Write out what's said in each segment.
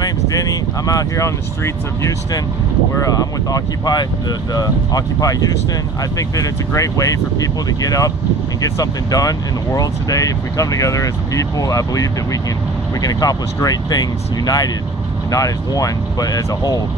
my name's Denny. I'm out here on the streets of Houston where uh, I'm with Occupy, the, the Occupy Houston. I think that it's a great way for people to get up and get something done in the world today. If we come together as a people, I believe that we can we can accomplish great things united, not as one, but as a whole.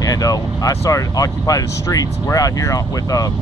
And uh, I started Occupy the Streets. We're out here with uh,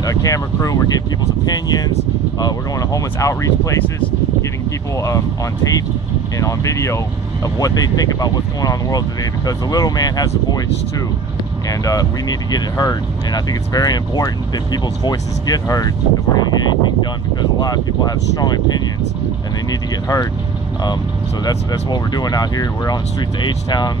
a camera crew. We're getting people's opinions. Uh, we're going to homeless outreach places, getting people um, on tape and on video of what they think about what's going on in the world today because the little man has a voice too. And uh, we need to get it heard. And I think it's very important that people's voices get heard if we're going to get anything done because a lot of people have strong opinions and they need to get heard. Um, so that's that's what we're doing out here. We're on the streets of H-Town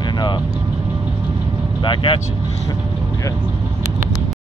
and uh, back at you. Yes